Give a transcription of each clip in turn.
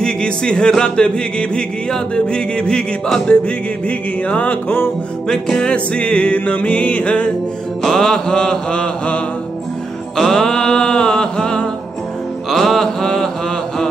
भीगी सी है रातें भीगी भीगी यादें भीगी भीगी बातें भीगी भीगी आँखों में कैसी नमी है। आहा, हा हा, आहा आहा, हा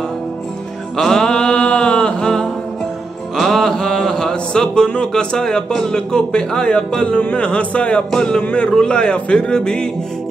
आहा हा। सपनों का साया पल को पे आया, पल में हंसाया, पल में रुलाया, फिर भी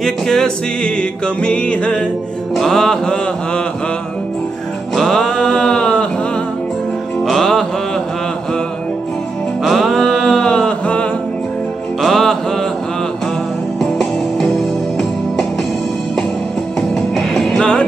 ये कैसी कमी है। आहा हा हा।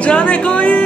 जाने कोई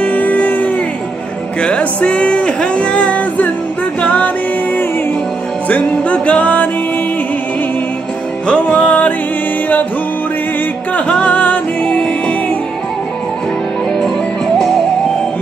कैसी है ये जिंदगानी जिंदगानी हमारी अधूरी कहानी।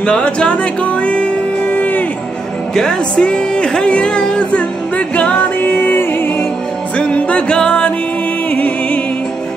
ना जाने कोई, कैसी है ये जिंदगानी जिंदगानी,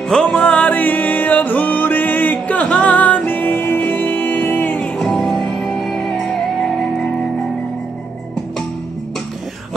हमारी अधूरी कहानी।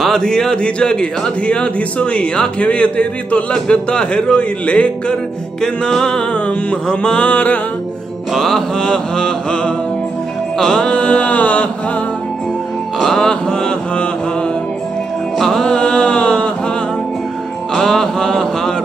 आधी आधी जगी, आधी आधी सोई, आँखें वे तेरी तो लगता है रोई, लेकर के नाम हमारा। आहा, हा हा।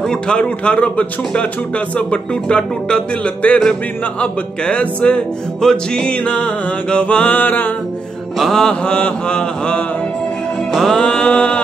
रूठा रूठा, रब छूटा छूटा, सब टूटा टूटा, दिल तेरे बिना अब कैसे हो जीना गवारा? आहा हा हा हा आहा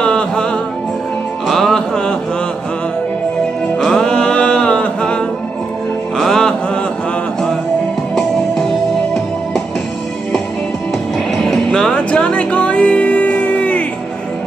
ना जाने कोई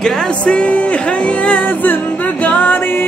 कैसी है ये जिंदगानी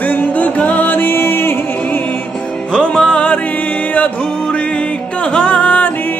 जिंदगानी, हमारी अधूरी कहानी।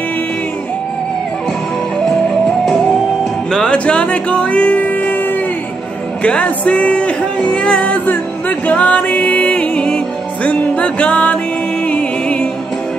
ना जाने कोई कैसी है ये जिंदगानी जिंदगानी,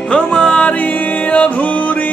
हमारी अधूरी